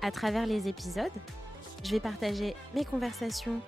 À travers les épisodes, je vais partager mes conversations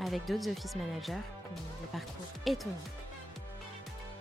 avec d'autres office managers qui des parcours étonnants,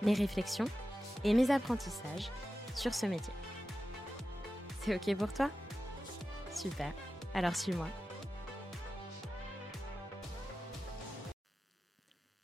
mes réflexions et mes apprentissages sur ce métier. C'est OK pour toi? Super, alors suis-moi.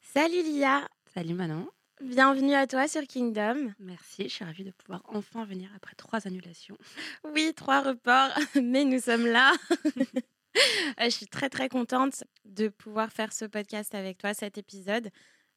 Salut Lia Salut Manon. Bienvenue à toi sur Kingdom. Merci, je suis ravie de pouvoir enfin venir après trois annulations. Oui, trois reports, mais nous sommes là. je suis très très contente de pouvoir faire ce podcast avec toi, cet épisode.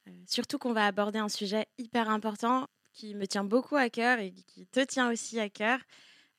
Euh, surtout qu'on va aborder un sujet hyper important qui me tient beaucoup à cœur et qui te tient aussi à cœur,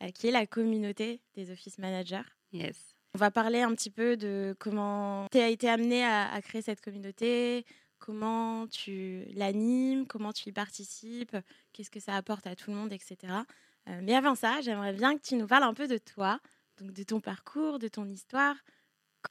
euh, qui est la communauté des office managers. Yes. On va parler un petit peu de comment tu as été amené à, à créer cette communauté, comment tu l'animes, comment tu y participes, qu'est-ce que ça apporte à tout le monde, etc. Euh, mais avant ça, j'aimerais bien que tu nous parles un peu de toi, donc de ton parcours, de ton histoire.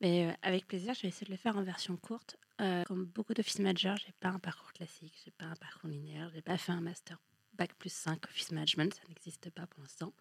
Mais euh, avec plaisir, je vais essayer de le faire en version courte. Euh, comme beaucoup d'office managers, j'ai pas un parcours classique, j'ai pas un parcours linéaire, j'ai pas fait un master bac plus 5 office management, ça n'existe pas pour l'instant.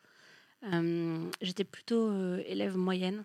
J'étais plutôt élève moyenne,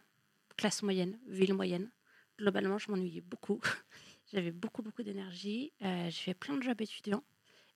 classe moyenne, ville moyenne. Globalement, je m'ennuyais beaucoup. J'avais beaucoup, beaucoup d'énergie. j'ai fait plein de jobs étudiants.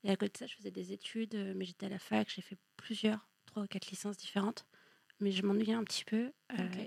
Et à côté de ça, je faisais des études, mais j'étais à la fac, j'ai fait plusieurs, trois ou quatre licences différentes. Mais je m'ennuyais un petit peu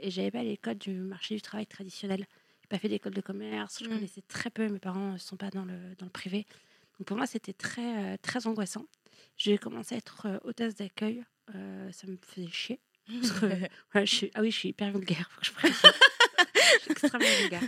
et j'avais pas les codes du marché du travail traditionnel. J'ai pas fait d'école de commerce, je connaissais très peu, mes parents ne sont pas dans le, dans le privé. Donc pour moi, c'était très, très angoissant. J'ai commencé à être hôtesse d'accueil, ça me faisait chier. je suis, ah oui, je suis hyper vulgaire, faut que je précise. Extrêmement vulgaire.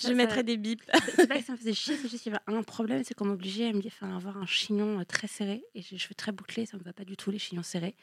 je mettrais des bips. C'est pas que ça me faisait chier, c'est juste qu'il y avait un problème, c'est qu'on m'obligeait à me dire, avoir un chignon euh, très serré et j'ai les cheveux très bouclés, ça me va pas du tout les chignons serrés.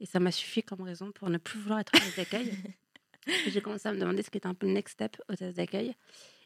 Et ça m'a suffi comme raison pour ne plus vouloir être hôtesse d'accueil. j'ai commencé à me demander ce qui était un peu le next step hôtesse d'accueil.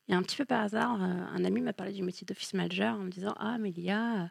Et un petit peu par hasard, euh, un ami m'a parlé du métier d'office manager en me disant Ah, mais Lia,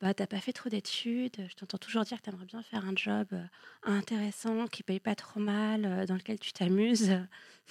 bah, t'as pas fait trop d'études, je t'entends toujours dire que tu aimerais bien faire un job euh, intéressant, qui paye pas trop mal, dans lequel tu t'amuses.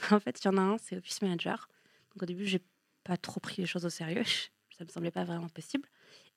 en fait, il y en a un, c'est Office Manager. Donc au début, j'ai pas trop pris les choses au sérieux. Ça me semblait pas vraiment possible.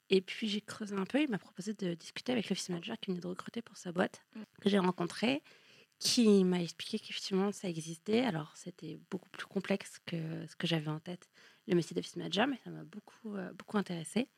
Et puis j'ai creusé un peu. Il m'a proposé de discuter avec l'office manager qui venait de recruter pour sa boîte mm. que j'ai rencontré, qui m'a expliqué qu'effectivement ça existait. Alors c'était beaucoup plus complexe que ce que j'avais en tête, le métier d'office manager, mais ça m'a beaucoup euh, beaucoup intéressé.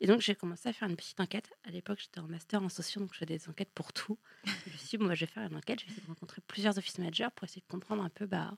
Et donc j'ai commencé à faire une petite enquête. À l'époque j'étais en master en socio, donc je faisais des enquêtes pour tout. je me suis dit bon, bah, je vais faire une enquête. Je vais essayer de rencontrer plusieurs office managers pour essayer de comprendre un peu bah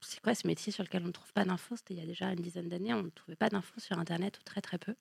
c'est quoi ce métier sur lequel on ne trouve pas d'infos C'était il y a déjà une dizaine d'années, on ne trouvait pas d'infos sur Internet ou très très peu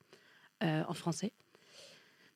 euh, en français.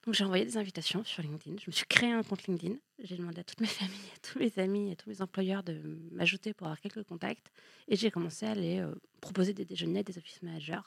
Donc j'ai envoyé des invitations sur LinkedIn. Je me suis créé un compte LinkedIn. J'ai demandé à toutes mes familles, à tous mes amis, à tous mes employeurs de m'ajouter pour avoir quelques contacts. Et j'ai commencé à aller euh, proposer des déjeuners à des office managers.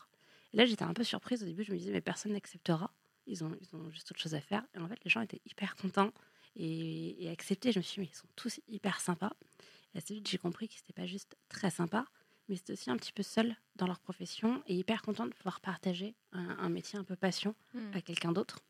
Et là, j'étais un peu surprise. Au début, je me disais, mais personne n'acceptera. Ils ont, ils ont juste autre chose à faire. Et en fait, les gens étaient hyper contents et, et acceptés. Je me suis dit, mais ils sont tous hyper sympas. Et assez vite, j'ai compris que c'était pas juste très sympa, mais c'était aussi un petit peu seul dans leur profession et hyper content de pouvoir partager un, métier un peu passion hmm. à quelqu'un d'autre.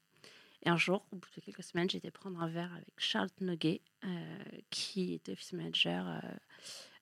Et un jour, au bout de quelques semaines, été prendre un verre avec Charles Noguet, euh, qui était office manager euh,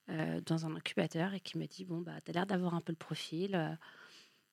euh, dans un incubateur et qui m'a dit Bon, bah, tu as l'air d'avoir un peu le profil.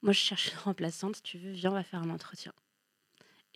moi, je cherche une remplaçante. Si tu veux, viens, on va faire un entretien.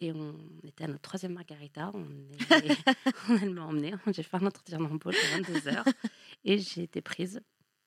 Et on était à notre troisième margarita. On, est, elle m'a emmenée. J'ai fait un entretien d'embauche à 22 heures. Et j'ai été prise.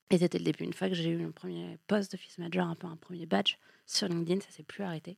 Et c'était le début. Une fois que j'ai eu mon premier poste d'office manager, un peu un premier badge sur LinkedIn, ça s'est plus arrêté.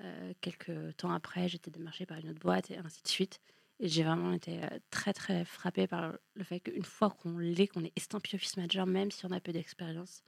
Euh, quelques temps après, j'étais démarchée par une autre boîte et ainsi de suite. Et j'ai vraiment été euh, très, très frappée par le fait qu'une fois qu'on l'est, qu'on est estampillé office manager, même si on a peu d'expérience,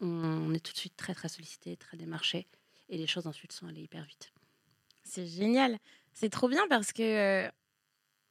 on est tout de suite très, très sollicité, très démarché. Et les choses ensuite sont allées hyper vite. C'est génial. C'est trop bien parce que, euh,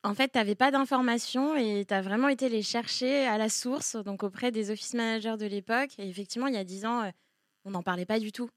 en fait, tu n'avais pas d'informations et tu as vraiment été les chercher à la source, donc auprès des office managers de l'époque. Et effectivement, il y a dix ans, on n'en parlait pas du tout.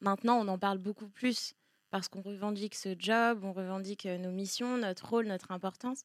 Maintenant, on en parle beaucoup plus parce qu'on revendique ce job, on revendique euh, nos missions, notre rôle, notre importance.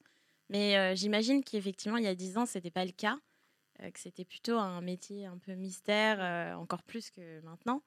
Mais j'imagine qu'effectivement, il y a dix ans, ce n'était pas le cas. que c'était plutôt un métier un peu mystère, encore plus que maintenant.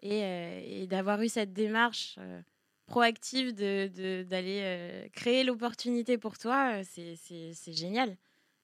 Et, d'avoir eu cette démarche proactive d'aller créer l'opportunité pour toi, c'est génial.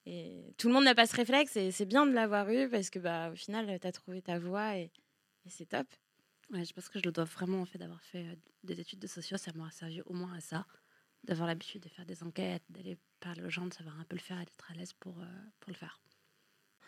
Et tout le monde n'a pas ce réflexe et c'est bien de l'avoir eu parce que bah, au final, tu as trouvé ta voie et, c'est top. Ouais, je pense que je le dois vraiment au fait d'avoir fait des études de sociaux. Ça m'a servi au moins à ça, d'avoir l'habitude de faire des enquêtes, d'aller parler aux gens, de savoir un peu le faire et d'être à l'aise pour, pour le faire.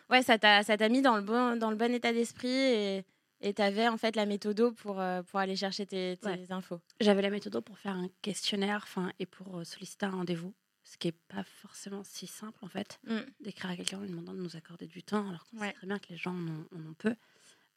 Ouais, ça t'a mis dans le bon, dans le bon état d'esprit et tu avais en fait la méthode pour, euh, pour aller chercher tes, infos. J'avais la méthode pour faire un questionnaire et pour euh, solliciter un rendez-vous. Ce qui n'est pas forcément si simple en fait, mm. d'écrire à quelqu'un en lui demandant de nous accorder du temps, alors qu'on sait très bien que les gens en ont, en peu.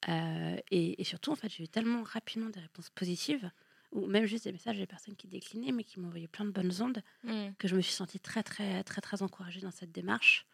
Euh, et, surtout, en fait, j'ai eu tellement rapidement des réponses positives, ou même juste des messages des personnes qui déclinaient, mais qui m'envoyaient plein de bonnes ondes, mm. que je me suis sentie très, très, très, très encouragée dans cette démarche.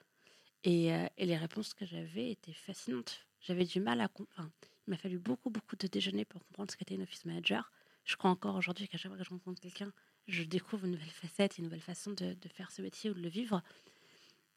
Et, et les réponses que j'avais étaient fascinantes. J'avais du mal à comprendre. Il m'a fallu beaucoup, beaucoup de déjeuner pour comprendre ce qu'était une office manager. Je crois encore aujourd'hui qu'à chaque fois que je rencontre quelqu'un, je découvre une nouvelle facette, une nouvelle façon de, faire ce métier ou de le vivre.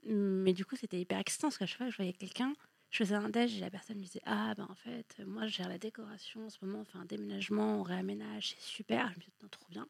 Mais du coup, c'était hyper excitant parce qu'à chaque fois que je voyais quelqu'un, je faisais un déj et la personne me disait Ah, ben en fait, moi, je gère la décoration en ce moment, on fait un déménagement, on réaménage, c'est super. Je me disais trop bien.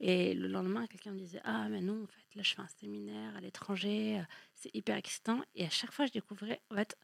Et le lendemain, quelqu'un me disait Ah, mais non, en fait, là, je fais un séminaire à l'étranger, c'est hyper excitant. Et à chaque fois, je découvrais en fait,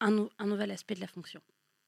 un, nouvel aspect de la fonction.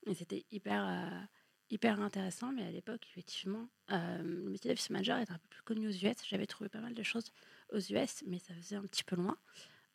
Et c'était hyper, euh, hyper intéressant. Mais à l'époque, effectivement, euh, le métier d'office manager était un peu plus connu aux US. J'avais trouvé pas mal de choses aux US, mais ça faisait un petit peu loin.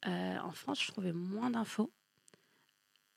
Euh, en France, je trouvais moins d'infos.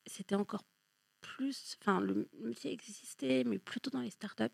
C'était encore plus. Enfin, le métier existait, mais plutôt dans les startups.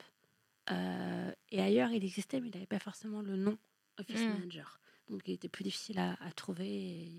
et ailleurs, il existait, mais il n'avait pas forcément le nom Office hmm. Manager. Donc, il était plus difficile à, trouver et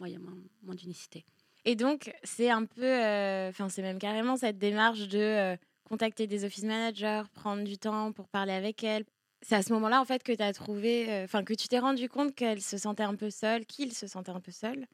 il y a moins, moins d'unicité. Et donc, c'est un peu, euh, enfin, c'est même carrément cette démarche de euh, contacter des office managers, prendre du temps pour parler avec elles. C'est à ce moment-là, en fait, que tu as trouvé, euh, enfin, que tu t'es rendu compte qu'elle se sentait un peu seule, qu'il se sentait un peu seul,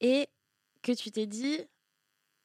et que tu t'es dit,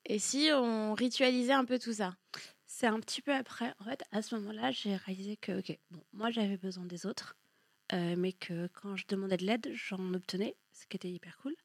et si on ritualisait un peu tout ça? C'est un petit peu après. En fait, à ce moment-là, j'ai réalisé que, ok, bon, moi, j'avais besoin des autres, mais que quand je demandais de l'aide, j'en obtenais, ce qui était hyper cool.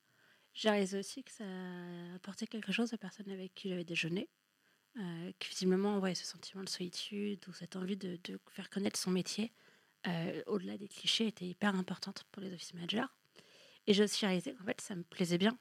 J'ai réalisé aussi que ça apportait quelque chose aux personnes avec qui j'avais déjeuné. Euh, que visiblement, ouais, ce sentiment de solitude ou cette envie de, faire connaître son métier, euh, au-delà des clichés, était hyper importante pour les office managers. Et j'ai aussi réalisé qu'en fait, ça me plaisait bien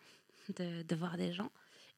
de, voir des gens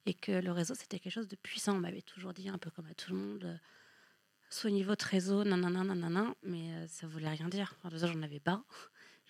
et que le réseau, c'était quelque chose de puissant. On m'avait toujours dit, un peu comme à tout le monde, euh, soignez votre réseau, nanana, nanana, mais euh, ça voulait rien dire. Enfin, déjà, j'en avais pas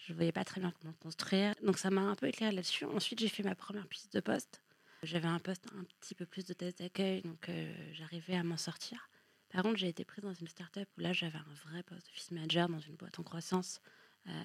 je ne voyais pas très bien comment construire. Donc ça m'a un peu éclairé là-dessus. Ensuite, j'ai fait ma première piste de poste. J'avais un poste un petit peu plus de test d'accueil, donc euh, j'arrivais à m'en sortir. Par contre, j'ai été prise dans une start-up où là, j'avais un vrai poste de manager dans une boîte en croissance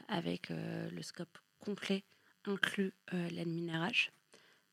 avec le scope complet, inclus l'admin RH.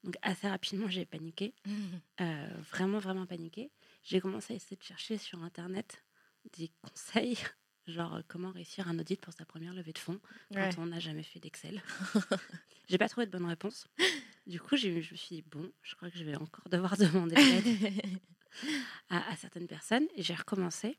Donc assez rapidement, j'ai paniqué. vraiment, vraiment paniqué. J'ai commencé à essayer de chercher sur Internet des conseils genre euh, comment réussir un audit pour sa première levée de fonds quand on n'a jamais fait d'Excel. j'ai pas trouvé de bonne réponse. Du coup, je me suis dit, bon, je crois que je vais encore devoir demander l'aide à, certaines personnes. Et j'ai recommencé.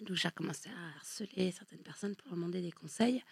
Donc, j'ai recommencé à harceler certaines personnes pour demander des conseils.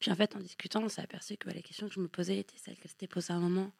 Puis, en fait, en discutant, on s'est aperçu que bah, les questions que je me posais étaient celles qu'elles s'étaient posées à un moment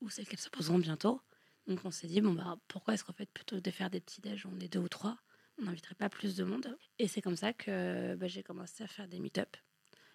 ou celles qu'elles se poseront bientôt. Donc, on s'est dit, bon, bah, pourquoi est-ce qu'en fait, plutôt de faire des petits déj, on est deux ou trois, on n'inviterait pas plus de monde. Et c'est comme ça que bah, j'ai commencé à faire des meet-up.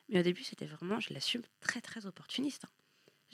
Mais au début, c'était vraiment, je l'assume, très très opportuniste. Hein.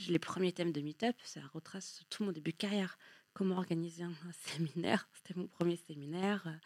Les premiers thèmes de meet-up, ça retrace tout mon début de carrière. Comment organiser un, séminaire, c'était mon premier séminaire.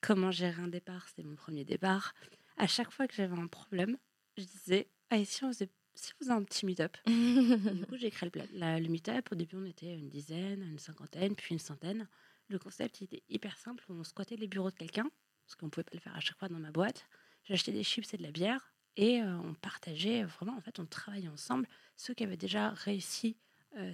Comment gérer un départ, c'était mon premier départ. À chaque fois que j'avais un problème, je disais, ah, si on faisait si vous avez un petit meet-up. du coup, j'ai créé le, le meet-up. Au début, on était une dizaine, une cinquantaine, puis une centaine. Le concept était hyper simple. On squattait les bureaux de quelqu'un, parce qu'on ne pouvait pas le faire à chaque fois dans ma boîte. J'achetais des chips et de la bière et euh, on partageait vraiment, en fait, on travaillait ensemble. Ceux qui avaient déjà réussi euh,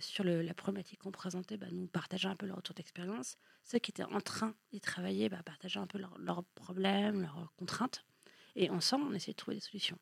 sur la problématique qu'on présentait bah, nous partageaient un peu leur retour d'expérience. Ceux qui étaient en train d'y travailler bah, partageaient un peu leurs problèmes, leurs contraintes. Et ensemble, on essayait de trouver des solutions.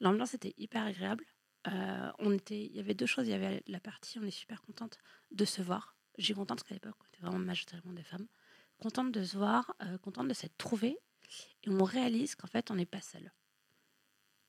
L'ambiance était hyper agréable. Euh, on était, il y avait deux choses. Il y avait la partie, on est super contente de se voir. J'ai contente parce qu'à l'époque, on était vraiment majoritairement des femmes. Contente de se voir, euh, contente de s'être trouvée. Et on réalise qu'en fait, on n'est pas seul.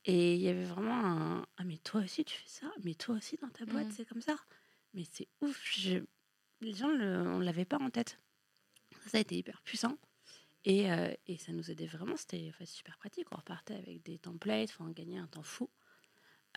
Et il y avait vraiment un Ah, mais toi aussi, tu fais ça? Mais toi aussi, dans ta boîte, mm. c'est comme ça? Mais c'est ouf. Je... les gens, on ne l'avait pas en tête. Ça a été hyper puissant. Et, euh, et ça nous aidait vraiment. C'était super pratique. On repartait avec des templates, on gagnait un temps fou.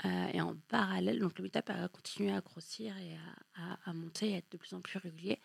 Euh, et en parallèle, donc le meetup a continué à grossir et à, monter à être de plus en plus régulier.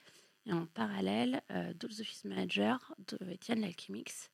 Et en parallèle, euh, office managers, de Etienne l'Alchimix,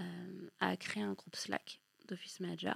euh, a créé un groupe Slack d'office managers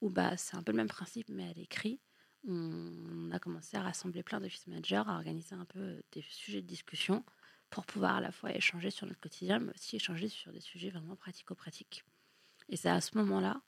où bah, c'est un peu le même principe, mais à l'écrit. On a commencé à rassembler plein d'office managers, à organiser un peu des sujets de discussion pour pouvoir à la fois échanger sur notre quotidien, mais aussi échanger sur des sujets vraiment pratico-pratiques. Et c'est à ce moment-là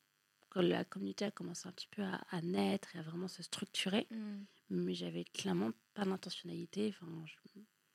que la communauté a commencé un petit peu à, naître et à vraiment se structurer. Mm. Mais j'avais clairement pas d'intentionnalité. Enfin,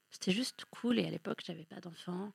C'était juste cool. Et à l'époque, j'avais pas d'enfants.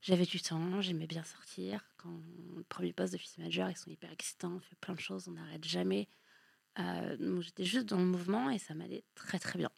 J'avais du temps, j'aimais bien sortir. Quand le premier poste d'office manager, ils sont hyper excitants, on fait plein de choses, on n'arrête jamais. Euh, j'étais juste dans le mouvement et ça m'allait très très bien.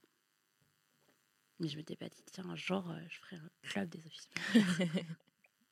Mais je m'étais pas dit, tiens, un jour, euh, je ferai un club des office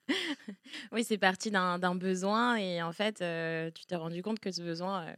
oui, c'est parti d'un besoin et en fait, euh, tu t'es rendu compte que ce besoin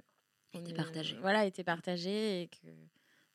était partagé. Voilà, était partagé et que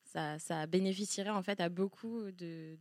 ça, ça bénéficierait en fait à beaucoup de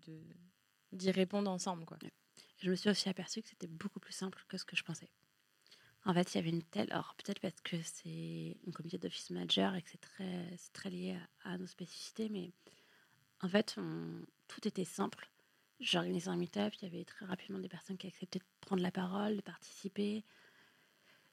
d'y répondre ensemble. Quoi je me suis aussi aperçue que c'était beaucoup plus simple que ce que je pensais. En fait, il y avait une telle. Alors, peut-être parce que c'est une comité d'office manager et que c'est très, très lié à, nos spécificités, mais en fait, tout était simple. J'organisais un meet-up, il y avait très rapidement des personnes qui acceptaient de prendre la parole, de participer.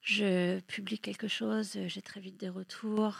Je publie quelque chose, j'ai très vite des retours.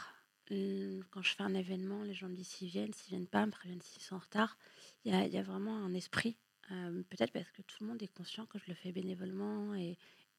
Quand je fais un événement, les gens me disent s'ils viennent, s'ils viennent pas, me préviennent s'ils sont en retard. Il y a, vraiment un esprit euh, peut-être parce que tout le monde est conscient que je le fais bénévolement.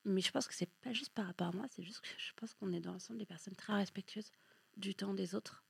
Mais je pense que c'est pas juste par rapport à moi, c'est juste que je pense qu'on est dans l'ensemble des personnes très respectueuses du temps des autres.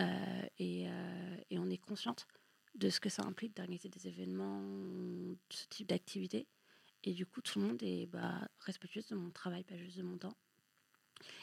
Euh, et, euh, et, on est consciente de ce que ça implique d'organiser des événements, ce type d'activité. Et du coup, tout le monde est bah, respectueux de mon travail, pas juste de mon temps.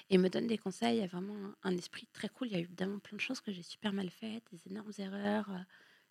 Et me donne des conseils. Il y a vraiment un, esprit très cool. Il y a eu évidemment plein de choses que j'ai super mal faites, des énormes erreurs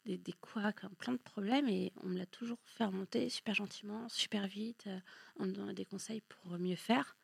des, des couacs, plein de problèmes. Et on me l'a toujours fait remonter super gentiment, super vite, euh, en me donnant des conseils pour mieux faire.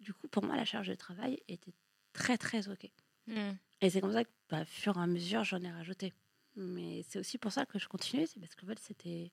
Du coup, pour moi, la charge de travail était très, très OK. Hmm. Et c'est comme ça que, bah, fur et à mesure, j'en ai rajouté. Mais c'est aussi pour ça que je continue, c'est parce que fait, c'était,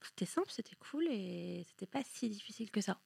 c'était simple, c'était cool et c'était pas si difficile que ça.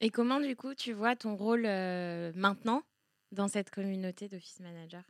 Et comment, du coup, tu vois ton rôle euh, maintenant dans cette communauté d'office manager?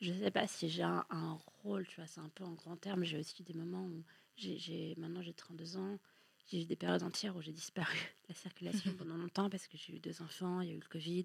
Je sais pas si j'ai un, rôle, tu vois, c'est un peu en grand terme. J'ai aussi des moments où j'ai, maintenant j'ai 32 ans, j'ai eu des périodes entières où j'ai disparu de la circulation pendant longtemps parce que j'ai eu deux enfants, il y a eu le Covid.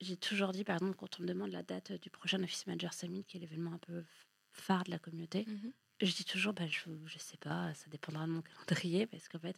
J'ai toujours dit, par exemple, quand on me demande la date du prochain Office Manager Summit, qui est l'événement un peu phare de la communauté, mhm. je dis toujours, bah, je ne sais pas, ça dépendra de mon calendrier parce qu'en fait,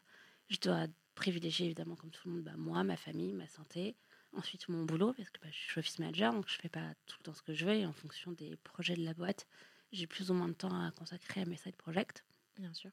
je dois privilégier évidemment, comme tout le monde, bah, moi, ma famille, ma santé, ensuite mon boulot, parce que bah, je suis office manager, donc je ne fais pas tout le temps ce que je veux, et en fonction des projets de la boîte, j'ai plus ou moins de temps à consacrer à mes side projects. Bien sûr.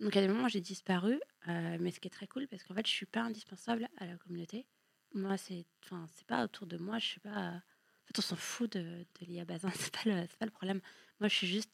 Donc à des moments, j'ai disparu, euh, mais ce qui est très cool, parce qu'en fait, je ne suis pas indispensable à la communauté. Moi, c'est c'est pas autour de moi, je suis pas... En fait, on s'en fout de, de l'IA Bazin, c'est pas, le, pas le problème. Moi, je suis juste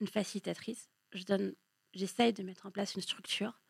une facilitatrice. Je donne, j'essaye de mettre en place une structure,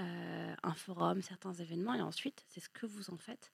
euh, un forum, certains événements, et ensuite, c'est ce que vous en faites.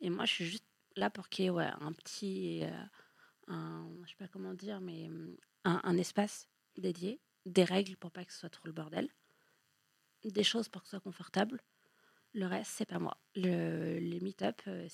Et moi, je suis juste là pour qu'il y ait un petit, euh, un, je sais pas comment dire, mais un, un, espace dédié, des règles pour pas que ce soit trop le bordel, des choses pour que ce soit confortable. Le reste, c'est pas moi. Le, les meet-up, euh,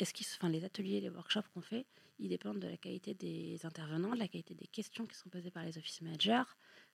enfin, les ateliers, les workshops qu'on fait, ils dépendent de la qualité des intervenants, de la qualité des questions qui sont posées par les office managers.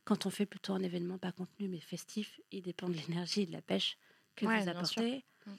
Quand on fait plutôt un événement pas contenu mais festif, il dépend de l'énergie et de la pêche que vous apportez. Mm.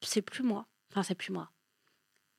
C'est plus moi. Enfin, c'est plus moi.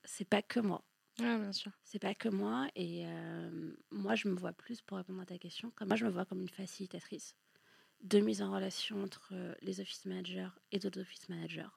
C'est pas que moi. Ouais, bien sûr. C'est pas que moi. Et euh, moi, je me vois plus, pour répondre à ta question, comme moi, je me vois comme une facilitatrice de mise en relation entre les office managers et d'autres office managers.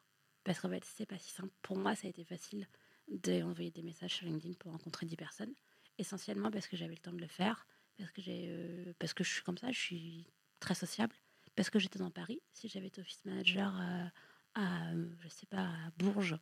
Parce qu'en fait, c'est pas si simple. Pour moi, ça a été facile d'envoyer des messages sur LinkedIn pour rencontrer 10 personnes. Essentiellement parce que j'avais le temps de le faire, parce que, j'ai, euh, parce que je suis comme ça, je suis très sociable, parce que j'étais dans Paris. Si j'avais été office manager euh, à, je sais pas, à Bourges,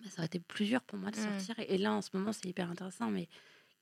bah, ça aurait été plus dur pour moi de mmh. sortir. Et, là, en ce moment, c'est hyper intéressant, mais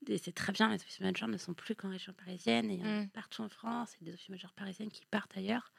c'est très bien. Les office managers ne sont plus qu'en région parisienne et il y en a mmh. partout en France et des office managers parisiennes qui partent ailleurs.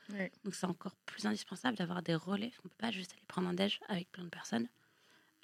Donc, c'est encore plus indispensable d'avoir des relais. On ne peut pas juste aller prendre un déj avec plein de personnes.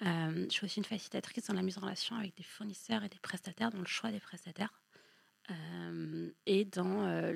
Euh, je suis aussi une facilitatrice dans la mise en relation avec des fournisseurs et des prestataires, dans le choix des prestataires. et dans,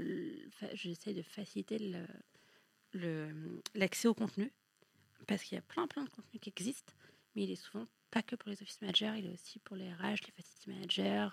j'essaie de faciliter l'accès au contenu parce qu'il y a plein plein de contenus qui existent, mais il est souvent pas que pour les office managers, il est aussi pour les RH, les facility managers,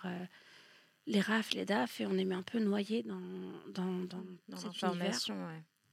les RAF, les DAF, et on est un peu noyé dans, dans, dans, dans cette information.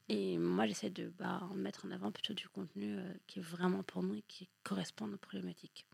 Et moi, j'essaie de bah, mettre en avant plutôt du contenu euh, qui est vraiment pour nous et qui correspond à nos problématiques.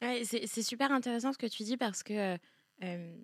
Ouais, c'est super intéressant ce que tu dis parce que euh, euh,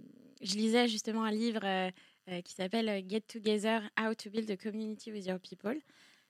je lisais justement un livre qui s'appelle Get Together, How to Build a Community with Your People.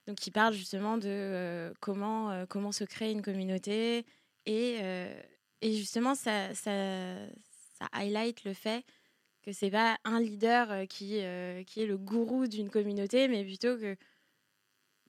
Donc, qui parle justement de comment, comment se créer une communauté. Et, et justement, ça, ça, highlight le fait que c'est pas un leader euh, qui, euh, qui est le gourou d'une communauté, mais plutôt que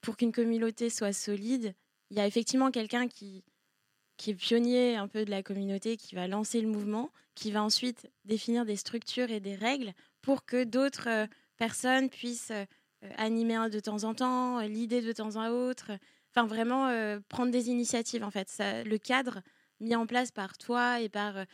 pour qu'une communauté soit solide, il y a effectivement quelqu'un qui, est pionnier un peu de la communauté, qui va lancer le mouvement, qui va ensuite définir des structures et des règles pour que d'autres euh, personnes puissent animer de temps en temps, l'idée de temps en autre, enfin vraiment prendre des initiatives en fait. Le cadre mis en place par toi et par euh,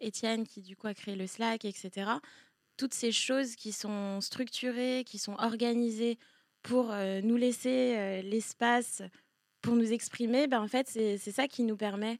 Étienne qui du coup a créé le Slack, etc. Toutes ces choses qui sont structurées, qui sont organisées pour euh, nous laisser euh, l'espace pour nous exprimer, ben, en fait, c'est ça qui nous permet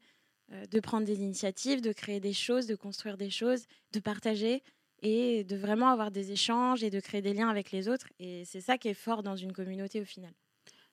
de prendre des initiatives, de créer des choses, de construire des choses, de partager et de vraiment avoir des échanges et de créer des liens avec les autres. Et c'est ça qui est fort dans une communauté au final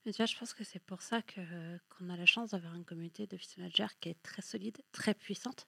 je pense que c'est pour ça qu'on a la chance d'avoir une communauté d'office managers qui est très solide, très puissante.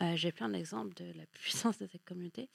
Euh, j'ai plein d'exemples de la puissance de cette communauté.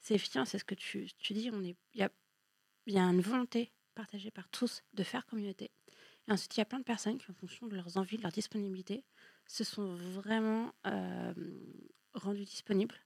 C'est effectivement, c'est ce que tu, dis, il y a, y a une volonté partagée par tous de faire communauté. Et ensuite, il y a plein de personnes qui, en fonction de leurs envies, de leur disponibilité, se sont vraiment euh, rendues disponibles.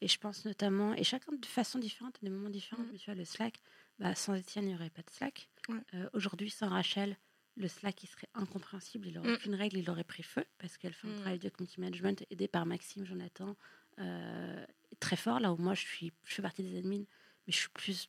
Et je pense notamment, et chacun de façon différente, des moments différents. Mmh. Tu vois, le Slack, bah, sans Étienne, il n'y aurait pas de Slack. Euh, aujourd'hui, sans Rachel, le Slack il serait incompréhensible. Il n'aurait mm. aucune règle, il aurait pris feu parce qu'elle fait un mm. travail de community management aidé par Maxime, Jonathan, euh, très fort. Là où moi, je, suis, je fais partie des admins, mais je suis plus.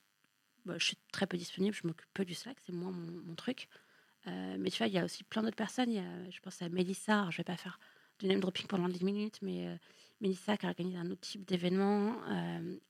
Bah, je suis très peu disponible, je m'occupe peu du Slack, c'est moi mon, truc. Euh, mais tu vois, il y a aussi plein d'autres personnes. Il y a, je pense à Mélissa, je vais pas faire du name dropping pendant 10 minutes, mais Mélissa qui organise un autre type d'événement,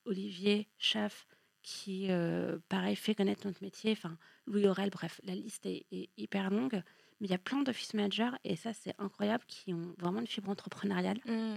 Olivier, chef, qui, euh, pareil, fait connaître notre métier. Enfin, Louis Aurel, bref, la liste est, hyper longue. Mais il y a plein d'office managers, et ça, c'est incroyable, qui ont vraiment une fibre entrepreneuriale mmh.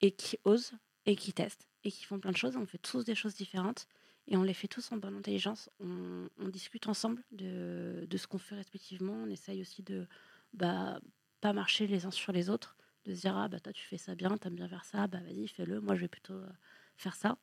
et qui osent et qui testent et qui font plein de choses. On fait tous des choses différentes et on les fait tous en bonne intelligence. On, discute ensemble de, de ce qu'on fait respectivement. On essaye aussi de bah, pas marcher les uns sur les autres, de se dire Ah, bah toi, tu fais ça bien, t'aimes bien faire ça, bah vas-y, fais-le. Moi, je vais plutôt euh, faire ça.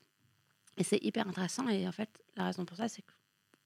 Et c'est hyper intéressant. Et en fait, la raison pour ça, c'est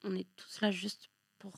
qu'on est tous là juste pour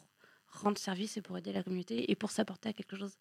rendre service et pour aider la communauté et pour s'apporter à quelque chose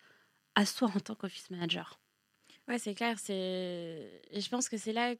à soi en tant qu'office manager. Ouais, c'est clair. C'est et je pense que c'est là,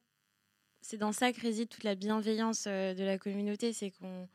c'est dans ça que réside toute la bienveillance euh, de la communauté, c'est qu'on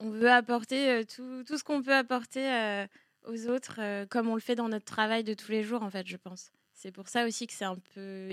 on veut apporter euh, tout, tout ce qu'on peut apporter euh, aux autres, comme on le fait dans notre travail de tous les jours, en fait, je pense. C'est pour ça aussi que c'est un peu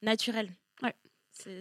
naturel. Ouais.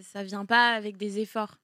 Ça vient pas avec des efforts.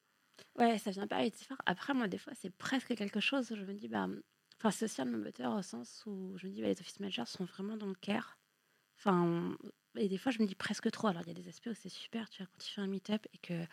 Ouais, ça vient pas avec des efforts. Après, moi, des fois, c'est presque quelque chose. Je me dis, bah, enfin, c'est aussi un moteur au sens où je me dis, bah, les office managers sont vraiment dans le care. Enfin, et des fois, je me dis presque trop. Alors, il y a des aspects où c'est super, tu vois, quand tu fais un meet-up et que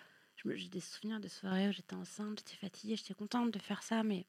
j'ai des souvenirs de soirées où j'étais enceinte, j'étais fatiguée, j'étais contente de faire ça, mais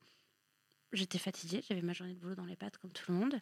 j'étais fatiguée, j'avais ma journée de boulot dans les pattes comme tout le monde.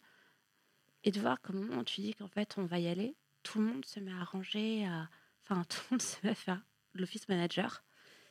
Et de voir comment tu dis qu'en fait, on va y aller, tout le monde se met à ranger, à Enfin, tout le monde se met à faire l'office manager.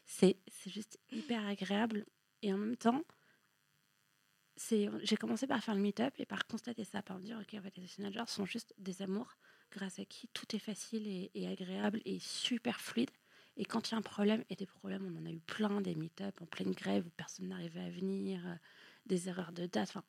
C'est juste hyper agréable. Et en même temps, j'ai commencé par faire le meet-up et par constater ça, par me dire, OK, en fait, les office managers sont juste des amours grâce à qui tout est facile et, agréable et super fluide. Et quand il y a un problème, et des problèmes, on en a eu plein, des meet-up en pleine grève où personne n'arrivait à venir, euh, des erreurs de date, enfin,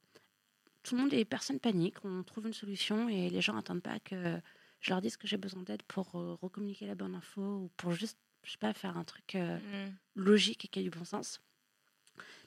tout le monde et personne panique, on trouve une solution et les gens n'attendent pas que je leur dis que j'ai besoin d'aide pour euh, recommuniquer la bonne info ou pour juste, je sais pas, faire un truc euh, mm. logique et qui a du bon sens.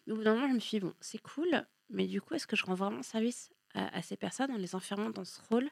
Mais au bout d'un moment, je me suis dit, bon, c'est cool, mais du coup, est-ce que je rends vraiment service à, ces personnes en les enfermant dans ce rôle?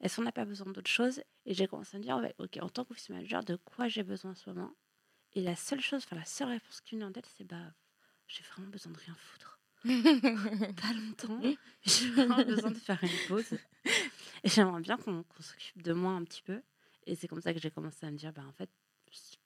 Est-ce qu'on n'a pas besoin d'autre chose? Et j'ai commencé à me dire, ok, en tant qu'office manager, de quoi j'ai besoin en ce moment? Et la seule chose, enfin, la seule réponse qui me vient en tête, c'est, bah, j'ai vraiment besoin de rien foutre. pas longtemps. J'ai vraiment besoin de faire une pause. Et j'aimerais bien qu'on s'occupe de moi un petit peu. Et c'est comme ça que j'ai commencé à me dire, bah, en fait,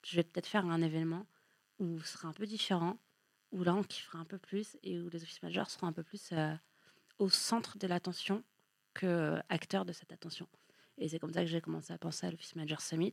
je vais peut-être faire un événement où ce sera un peu différent, où là, on kiffera un peu plus et où les office managers seront un peu plus euh, au centre de l'attention que euh, acteurs de cette attention. Et c'est comme ça que j'ai commencé à penser à l'Office Manager Summit.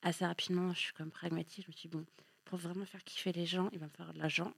Assez rapidement, je suis comme pragmatique. Je me suis dit, bon, pour vraiment faire kiffer les gens, il va me faire de l'argent.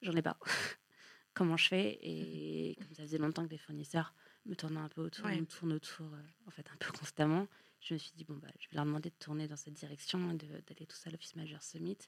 J'en ai pas. Comment je fais? Et comme ça faisait longtemps que les fournisseurs me tournaient un peu autour, me tournent autour, euh, en fait, un peu constamment, je me suis dit, bon, bah, je vais leur demander de tourner dans cette direction, d'aller tout ça à l'Office Manager Summit.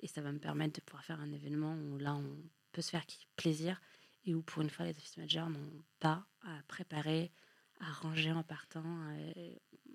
Et ça va me permettre de pouvoir faire un événement où là, on peut se faire plaisir et où, pour une fois, les Office Managers n'ont pas à préparer, à ranger en partant.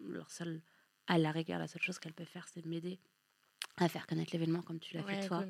leur seul, à la rigueur, la seule chose qu'elles peuvent faire, c'est m'aider à faire connaître l'événement comme tu l'as fait toi,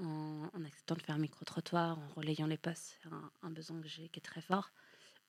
en, acceptant de faire un micro-trottoir, en relayant les postes, c'est un, besoin que j'ai qui est très fort,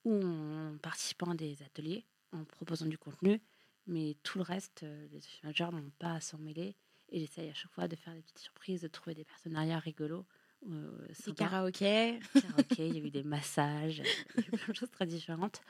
ou en participant à des ateliers, en proposant du contenu, mais tout le reste, euh, les managers n'ont pas à s'en mêler, et j'essaye à chaque fois de faire des petites surprises, de trouver des partenariats rigolos. Euh, des karaokés. Karaoké, il y a eu des massages, il y a eu plein de choses très différentes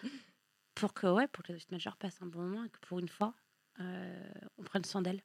pour que, ouais, pour que les managers passent un bon moment et que pour une fois, euh, on prenne soin d'elles.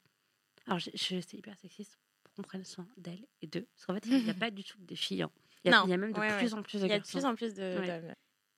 Alors, je, c'est hyper sexiste pour qu'on prenne soin d'elles et d'eux. Parce qu'en fait, il n'y a pas du tout de filles. Hein. Il, y a, il y a même de plus en plus de Il y a de plus en plus.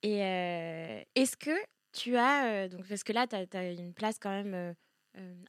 Et euh, est-ce que tu as. Euh, donc, parce que là, tu as, une place quand même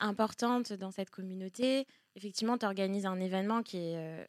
importante dans cette communauté. Effectivement, tu organises un événement qui est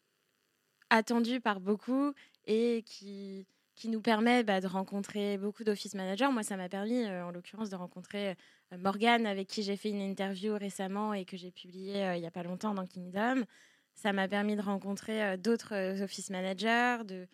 attendu par beaucoup et qui qui nous permet bah, de rencontrer beaucoup d'office managers. Moi, ça m'a permis, euh, en l'occurrence, de rencontrer euh, Morgane, avec qui j'ai fait une interview récemment et que j'ai publiée euh, il n'y a pas longtemps dans Kingdom. Ça m'a permis de rencontrer d'autres office managers, de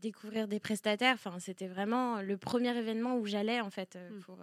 découvrir des prestataires. Enfin, c'était vraiment le premier événement où j'allais, en fait, mm. pour,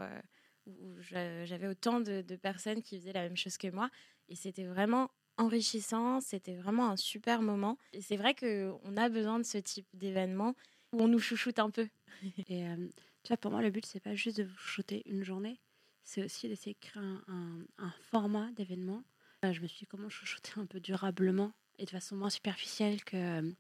où j'avais autant de, de, personnes qui faisaient la même chose que moi. Et c'était vraiment enrichissant, c'était vraiment un super moment. Et c'est vrai qu'on a besoin de ce type d'événement où on nous chouchoute un peu. Et euh, tu vois, pour moi, le but, c'est pas juste de vous chouchouter une journée, c'est aussi d'essayer de créer un, format d'événement. Euh, je me suis dit comment chouchouter un peu durablement et de façon moins superficielle que. Euh,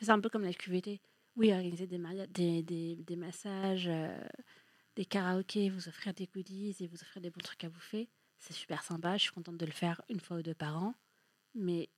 c'est un peu comme la QVT. Oui, organiser des, des, des, des, massages, des karaokés, vous offrir des goodies et vous offrir des bons trucs à bouffer. C'est super sympa. Je suis contente de le faire une fois ou deux par an. Mais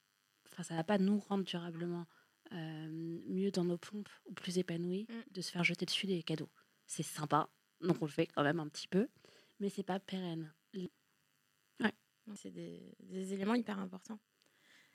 enfin, ça va pas nous rendre durablement euh, mieux dans nos pompes ou plus épanouis, mm. de se faire jeter dessus des cadeaux. C'est sympa, donc on le fait quand même un petit peu, mais c'est pas pérenne. Ouais. C'est des, des, éléments hyper importants.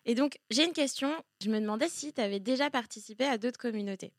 Et donc, j'ai une question. Je me demandais si tu avais déjà participé à d'autres communautés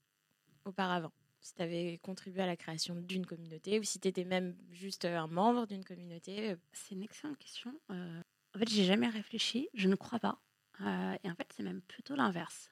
auparavant. Si tu avais contribué à la création d'une communauté ou si tu étais même juste un membre d'une communauté. C'est une excellente question. Euh, en fait, j'ai jamais réfléchi. Je ne crois pas. Euh, et en fait, c'est même plutôt l'inverse.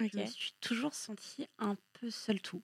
Je me suis toujours sentie un peu seule tout.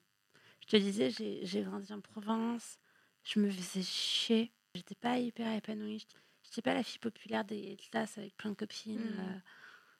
Je te disais, j'ai grandi en province, je me faisais chier, j'étais pas hyper épanouie, j'étais pas la fille populaire des classes avec plein de copines. Mmh. Euh,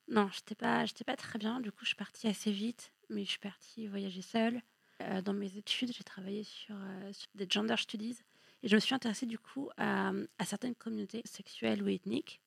non, j'étais pas, pas très bien. Du coup, je suis partie assez vite, mais je suis partie voyager seule. Euh, dans mes études, j'ai travaillé sur, euh, sur, des gender studies et je me suis intéressée du coup à, certaines communautés sexuelles ou ethniques.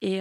Et,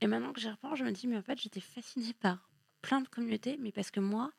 et maintenant que j'y repense, je me dis, mais en fait, j'étais fascinée par plein de communautés, mais parce que moi,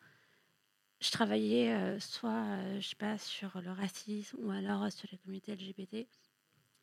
je travaillais euh, soit, euh, je sais pas, sur le racisme ou alors sur les communautés LGBT.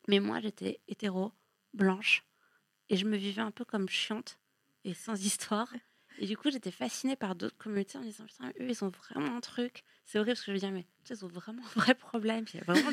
Mais moi, j'étais hétéro, blanche, et je me vivais un peu comme chiante et sans histoire. Et du coup, j'étais fascinée par d'autres communautés en disant, putain, eux, ils ont vraiment un truc. C'est horrible parce que je veux dire, mais ils ont vraiment un vrai problème. Il y a vraiment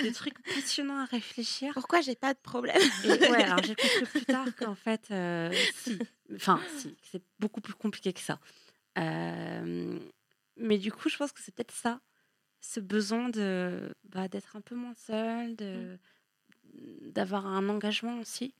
des, trucs passionnants à réfléchir. Pourquoi j'ai pas de problème ouais, alors j'ai compris plus tard qu'en fait, euh, si. Enfin, si, c'est beaucoup plus compliqué que ça. Euh, mais du coup, je pense que c'est peut-être ça, ce besoin de bah, d'être un peu moins seul, de mmh. d'avoir un engagement aussi.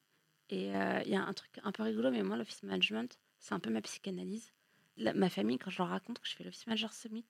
Et euh, il y a un truc un peu rigolo, mais moi, l'office management, c'est un peu ma psychanalyse. ma famille, quand je leur raconte que je fais l'Office Manager Summit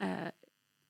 euh,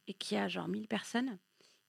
et qu'il y a genre 1000 personnes,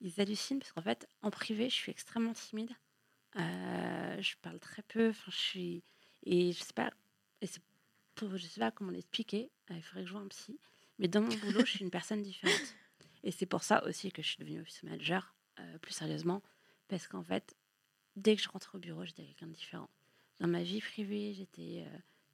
ils hallucinent parce qu'en fait, en privé, je suis extrêmement timide. Euh, je parle très peu. Je suis. Et je sais pas. Et pour, je sais pas comment l'expliquer. Euh, il faudrait que je vois un psy. Mais dans mon boulot, je suis une personne différente. Et c'est pour ça aussi que je suis devenue office manager, plus sérieusement. Parce qu'en fait, dès que je rentre au bureau, j'étais quelqu'un de différent. Dans ma vie privée, j'étais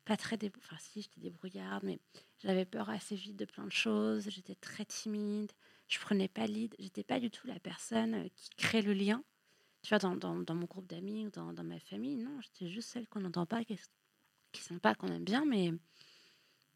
pas très débrouillarde. Mais j'avais peur assez vite de plein de choses. J'étais très timide. Je prenais pas lead. J'étais pas du tout la personne euh, qui crée le lien. tu vois, dans, dans, mon groupe d'amis ou dans, ma famille, non, j'étais juste celle qu'on n'entend pas, qui, qui pas, qu'on aime bien, mais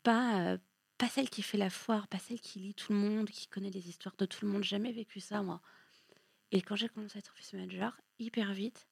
pas, pas celle qui fait la foire, pas celle qui lit tout le monde, qui connaît les histoires de tout le monde. Jamais vécu ça, moi. Et quand j'ai commencé à être office manager, hyper vite,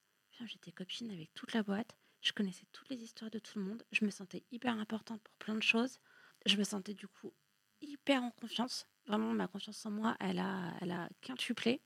j'étais copine avec toute la boîte. Je connaissais toutes les histoires de tout le monde. Je me sentais hyper importante pour plein de choses. Je me sentais du coup hyper en confiance. Vraiment, ma confiance en moi, elle a, elle a quintuplé.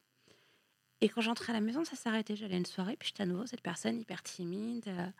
Et quand j'entrais à la maison, ça s'arrêtait. J'allais une soirée, puis j'étais à nouveau cette personne hyper timide. Euh,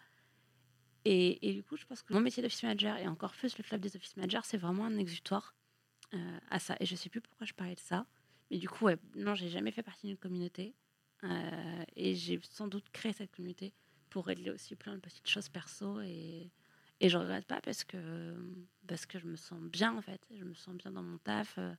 et, du coup, je pense que mon métier d'office manager et encore plus le club des office managers, c'est vraiment un exutoire euh, à ça. Et je sais plus pourquoi je parlais de ça. Mais du coup, ouais, non, j'ai jamais fait partie d'une communauté. Euh, et j'ai sans doute créé cette communauté pour régler aussi plein de petites choses perso. Et, et je regrette pas parce que, parce que je me sens bien, en fait. Je me sens bien dans mon taf, euh,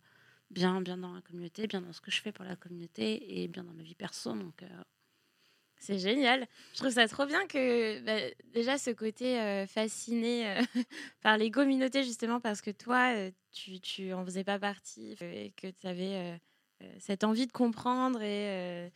bien, bien dans la communauté, bien dans ce que je fais pour la communauté et bien dans ma vie perso. Donc, c'est génial. Je trouve ça trop bien que bah, déjà ce côté euh, fasciné euh, par les communautés, justement parce que toi, euh, tu, tu en faisais pas partie et que tu avais cette envie de comprendre et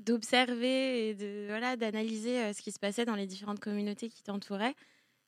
d'observer et de voilà d'analyser ce qui se passait dans les différentes communautés qui t'entouraient,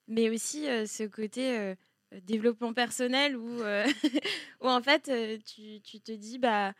mais aussi ce côté développement personnel où, où en fait tu, tu, te dis bah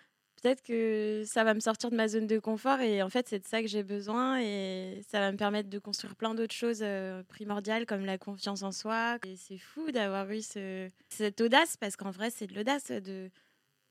peut-être que ça va me sortir de ma zone de confort et en fait c'est de ça que j'ai besoin et ça va me permettre de construire plein d'autres choses euh, primordiales comme la confiance en soi. Et c'est fou d'avoir eu cette audace parce qu'en vrai c'est de l'audace de,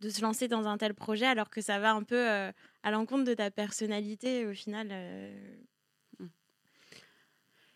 de se lancer dans un tel projet alors que ça va un peu euh, à l'encontre de ta personnalité au final. Euh. Mmh.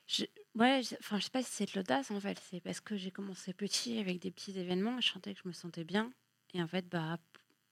Je, ouais, enfin, je sais pas si c'est de l'audace en fait, c'est parce que j'ai commencé petit avec des petits événements, je sentais que je me sentais bien. Et en fait, bah,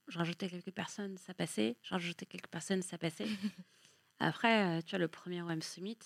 je rajoutais quelques personnes, ça passait. Je rajoutais quelques personnes, ça passait. Après, euh, tu vois, le premier OM Summit,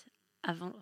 avant,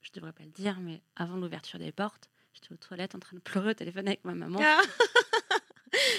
je devrais pas le dire, mais avant l'ouverture des portes, j'étais aux toilettes en train de pleurer au téléphone avec ma maman.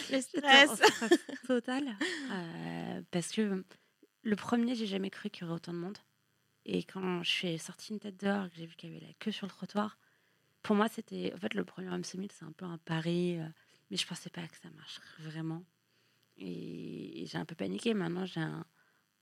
Le stress. total. Euh, parce que le premier, j'ai jamais cru qu'il y aurait autant de monde. Et quand je suis sortie une tête dehors, que j'ai vu qu'il y avait la queue sur le trottoir, pour moi, c'était. En fait, le premier OM Summit, c'est un peu un pari, euh, mais je pensais pas que ça marcherait vraiment. Et, j'ai un peu paniqué. Maintenant, j'ai un,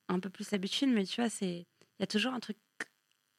un, peu plus l'habitude, mais tu vois, il y a toujours un truc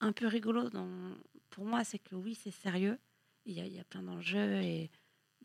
un peu rigolo dans, pour moi, c'est que oui, c'est sérieux. Il y a, y a, plein d'enjeux et